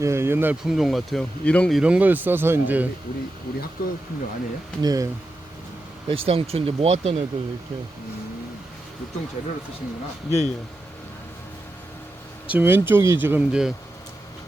예, 옛날 품종 같아요. 이런 이런 걸 써서 이제 우리, 우리 우리 학교 품종 아니에요? 예. 애시당초 이제 모았던 애들 이렇게 음, 육종 재료를 쓰시는구나. 예, 예. 지금 왼쪽이 지금 이제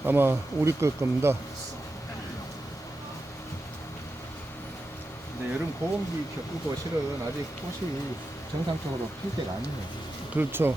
아마 우리 걸 겁니다. 근데 여름 고온기 겪고 실은 아직 꽃이 정상적으로 필 때가 아니에요. 그렇죠.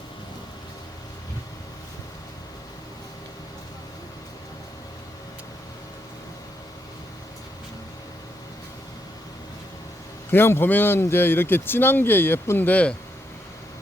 그냥 보면은 이제 이렇게 진한 게 예쁜데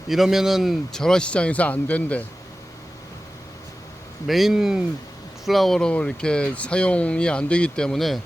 이러면은 절화시장에서 안 된대. 메인 플라워로 이렇게 사용이 안 되기 때문에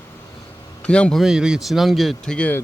그냥 보면 이렇게 진한 게 되게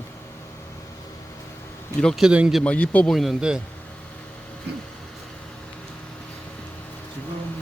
이렇게 된 게 막 이뻐 보이는데 지금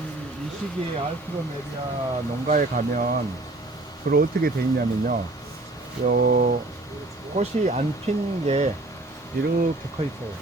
이 시기에 알프로메리아 농가에 가면 그걸 어떻게 돼 있냐면요. 요 꽃이 안핀게 이렇게 커 있어요.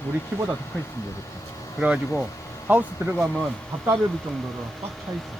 우리 키보다 더 커 있습니다. 이렇게. 그래가지고 하우스 들어가면 답답해 볼 정도로 꽉 차 있어.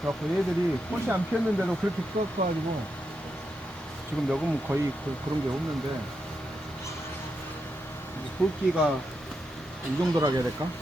그래갖고 얘들이 꽃이 안 피었는데도 그렇게 커가지고 지금 요금은 거의 그, 그런 게 없는데 굵기가 이 정도라 해야 될까?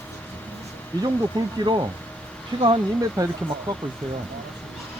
이 정도 굵기로 키가 한 2m 이렇게 막 깎고 있어요.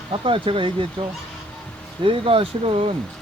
아까 제가 얘기했죠. 얘가 실은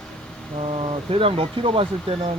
어, 대략 높이로 봤을 때는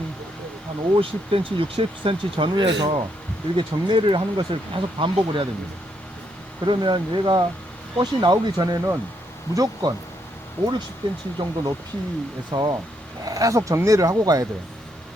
한 50cm, 60cm 전후에서 이렇게 정례를 하는 것을 계속 반복을 해야 됩니다. 그러면 얘가 꽃이 나오기 전에는 무조건 5, 60cm 정도 높이에서 계속 정례를 하고 가야 돼요.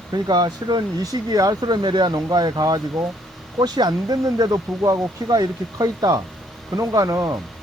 그러니까 실은 이 시기에 알트로메리아 농가에 가가지고 꽃이 안 됐는데도 불구하고 키가 이렇게 커 있다. 그 농가는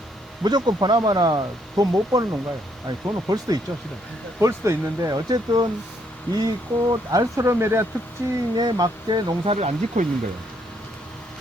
무조건 보나마나 돈 못 버는 농가예요. 아니 돈은 벌 수도 있죠, 실은. 벌 수도 있는데 어쨌든 이 꽃 알트로메리아 특징에 맞게 농사를 안 짓고 있는 거예요.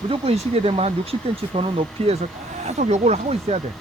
무조건 이 시기에 되면 한 60cm 도는 높이에서 계속 요거를 하고 있어야 돼.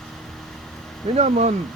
왜냐하면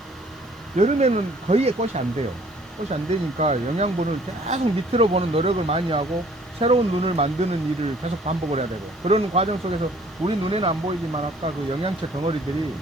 여름에는 거의 꽃이 안 돼요. 꽃이 안 되니까 영양분을 계속 밑으로 보는 노력을 많이 하고 새로운 눈을 만드는 일을 계속 반복을 해야 되고 그런 과정 속에서 우리 눈에는 안 보이지만 아까 그 영양체 덩어리들이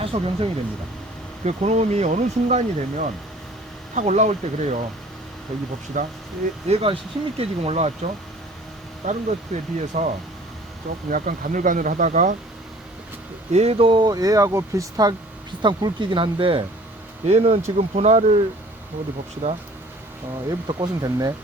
계속 형성이 됩니다. 그 그놈이 어느 순간이 되면 탁 올라올 때 그래요. 여기 봅시다. 얘, 얘가 힘있게 지금 올라왔죠. 다른 것들에 비해서 조금 약간 가늘가늘 하다가 얘도 얘하고 비슷한 비슷한 굵기긴 한데 얘는 지금 분할을 어디 봅시다. 어, 얘부터 꽃은 됐네.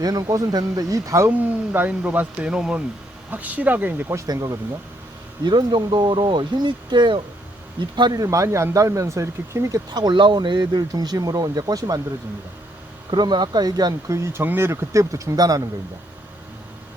얘는 꽃은 됐는데 이 다음 라인으로 봤을 때 이놈은 확실하게 이제 꽃이 된 거거든요. 이런 정도로 힘있게 이파리를 많이 안 달면서 이렇게 힘있게 탁 올라온 애들 중심으로 이제 꽃이 만들어집니다. 그러면 아까 얘기한 그 이 정리를 그때부터 중단하는. 이제.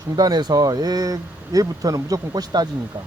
중단해서 얘, 얘부터는 무조건 꽃이 따지니까.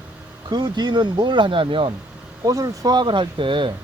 그 뒤는 뭘 하냐면 꽃을 수확을 할 때,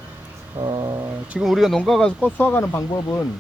어, 지금 우리가 농가 가서 꽃 수확하는 방법은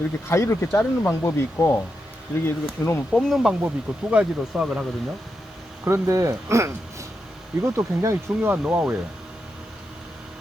이렇게 가위로 이렇게 자르는 방법이 있고, 이렇게 이렇게 이놈을 뽑는 방법이 있고 두 가지로 수확을 하거든요. 그런데 이것도 굉장히 중요한 노하우예요.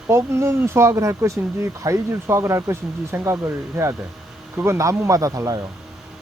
뽑는 수확을 할 것인지 가위질 수확을 할 것인지 생각을 해야 돼. 그건 나무마다 달라요.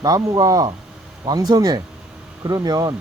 나무가 왕성해. 그러면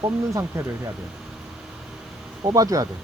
뽑는 상태를 해야 돼요. 뽑아줘야 돼.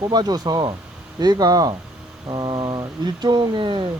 뽑아줘서 얘가 어, 일종의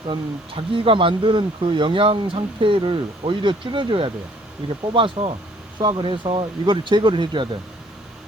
어떤 자기가 만드는 그 영양 상태를 오히려 줄여줘야 돼요. 이렇게 뽑아서 수확을 해서 이거를 제거를 해줘야 돼.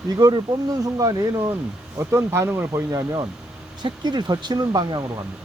이거를 뽑는 순간 얘는 어떤 반응을 보이냐면 새끼를 더 치는 방향으로 갑니다.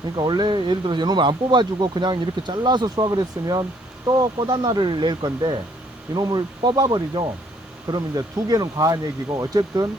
그러니까 원래 예를 들어서 이놈을 안 뽑아주고 그냥 이렇게 잘라서 수확을 했으면 또 꽃 하나를 낼 건데 이놈을 뽑아버리죠. 그러면 이제 두 개는 과한 얘기고 어쨌든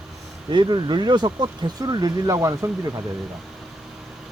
얘를 늘려서 꽃 개수를 늘리려고 하는 성질을 가져요, 얘가.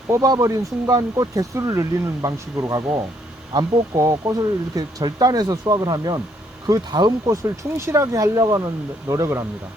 뽑아버린 순간 꽃 개수를 늘리는 방식으로 가고 안 뽑고 꽃을 이렇게 절단해서 수확을 하면 그 다음 꽃을 충실하게 하려고 하는 노력을 합니다.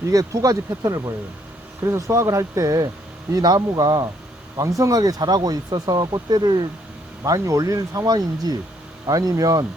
이게 두 가지 패턴을 보여요. 그래서 수확을 할 때 이 나무가 왕성하게 자라고 있어서 꽃대를 많이 올릴 상황인지 아니면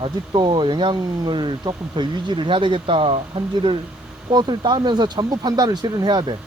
아직도 영양을 조금 더 유지를 해야 되겠다 한지를 꽃을 따면서 전부 판단을 실은 해야 돼.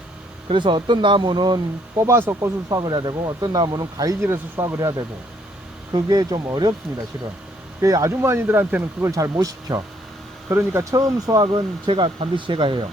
그래서 어떤 나무는 뽑아서 꽃을 수확을 해야 되고 어떤 나무는 가위질해서 수확을 해야 되고 그게 좀 어렵습니다 실은 그 아주머니들한테는 그걸 잘 못 시켜 그러니까 처음 수확은 제가 반드시 제가 해요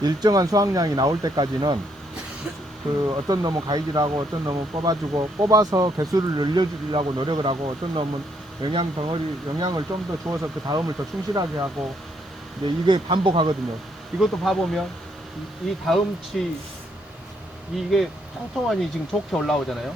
일정한 수확량이 나올 때까지는 그 어떤 놈은 가이드라고 어떤 놈은 뽑아주고 뽑아서 개수를 늘려주려고 노력을 하고 어떤 놈은 영양 덩어리 영양을 좀 더 주어서 그 다음을 더 충실하게 하고 이제 이게 반복하거든요. 이것도 봐보면 이, 이 다음 치 이게 통통하니 지금 좋게 올라오잖아요.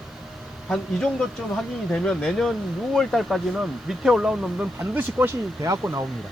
한 이 정도쯤 확인이 되면 내년 6월 달까지는 밑에 올라온 놈들은 반드시 꽃이 돼갖고 나옵니다.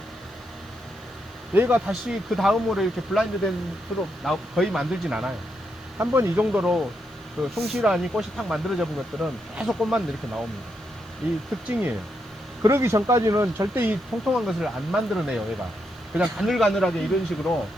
얘가 다시 그 다음으로 이렇게 블라인드 된 수로 나- 거의 만들진 않아요. 한 번 이 정도로 그 송실하니 꽃이 탁 만들어져 본 것들은 계속 꽃만 이렇게 나옵니다. 이 특징이에요. 그러기 전까지는 절대 이 통통한 것을 안 만들어내요, 얘가. 그냥 가늘가늘하게 이런 식으로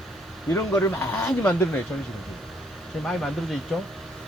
이런 거를 많이 만들어내요, 저런 식으로. 많이 만들어져 있죠?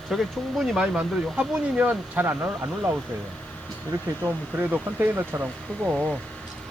저게 충분히 많이 만들어져. 화분이면 잘안 거예요. 이렇게 좀 그래도 컨테이너처럼 크고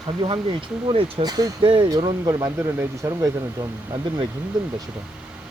자기 환경이 충분해졌을 때 이런 걸 만들어내지 저런 거에서는 좀 만들어내기 힘듭니다, 실은.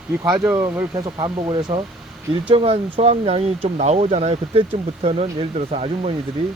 이 과정을 계속 반복을 해서 일정한 수확량이 좀 나오잖아요. 그때쯤부터는 예를 들어서 아주머니들이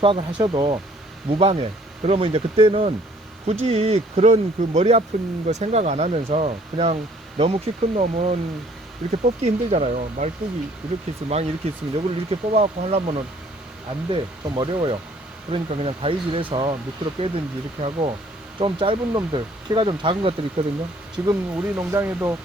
수확을 하셔도 무방해. 그러면 이제 그때는 굳이 그런 그 머리 아픈 거 생각 안 하면서 그냥 너무 키 큰 놈은 이렇게 뽑기 힘들잖아요. 말뚝이 이렇게 있으면 망이 이렇게 있으면 이걸 이렇게 뽑아갖고 하려면은 안 돼. 좀 어려워요. 그러니까 그냥 가위질해서 밑으로 빼든지 이렇게 하고 좀 짧은 놈들, 키가 좀 작은 것들이 있거든요. 지금 우리 농장에도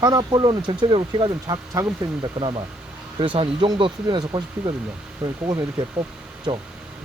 하나 폴로는 전체적으로 키가 좀 작, 작은 편입니다. 그나마. 그래서 한 이 정도 수준에서 꽃이 피거든요. 그것은 이렇게 뽑죠.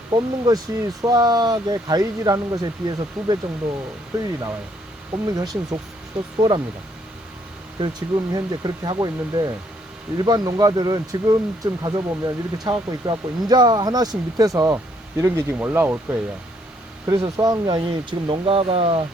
뽑는 것이 수학의 가위질하는 것에 비해서 두 배 정도 효율이 나와요. 뽑는 게 훨씬 수, 수, 수월합니다. 그래서 지금 현재 그렇게 하고 있는데 일반 농가들은 지금쯤 가서 보면 이렇게 차갖고 있갖고 인자 하나씩 밑에서 이런 게 지금 올라올 거예요. 그래서 수확량이 지금 농가가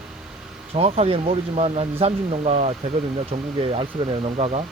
정확하게는 모르지만 한 2, 30 농가 되거든요. 전국에 알 수가 있는 농가가.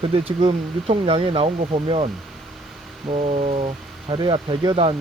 근데 지금 유통량에 나온 거 보면 뭐 잘해야 100여 단,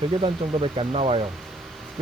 100여 단 정도밖에 안 나와요.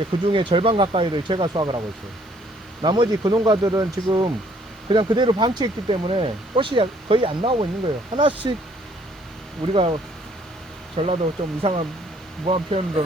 그 중에 절반 가까이를 제가 수확을 하고 있어요. 나머지 그 농가들은 지금 그냥 그대로 방치했기 때문에 꽃이 거의 안 나오고 있는 거예요. 하나씩 우리가 전라도 좀 이상한 무한 표현으로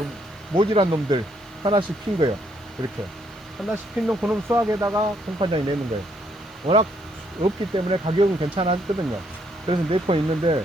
모질한 놈들 하나씩 핀 거예요. 이렇게. 하나씩 핀 놈 그놈 수확에다가 공판장이 내는 거예요. 워낙 없기 때문에 가격은 괜찮았거든요. 그래서 내포 있는데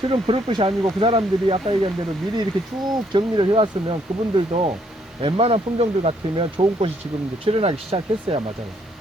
실은 그럴 것이 아니고 그 사람들이 아까 얘기한 대로 미리 이렇게 쭉 정리를 해왔으면 그분들도 웬만한 품종들 같으면 좋은 꽃이 지금 이제 출현하기 시작했어야 맞아요.